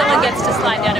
someone gets to slide down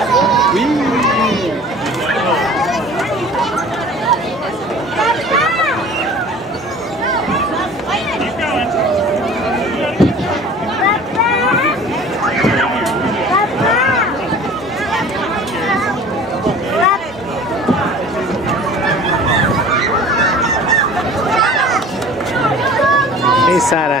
Hey, Sara.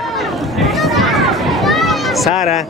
Sara.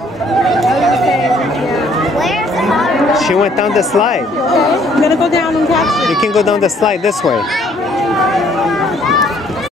Where's She went down the slide. I'm gonna go down and catch You can go down the slide this way.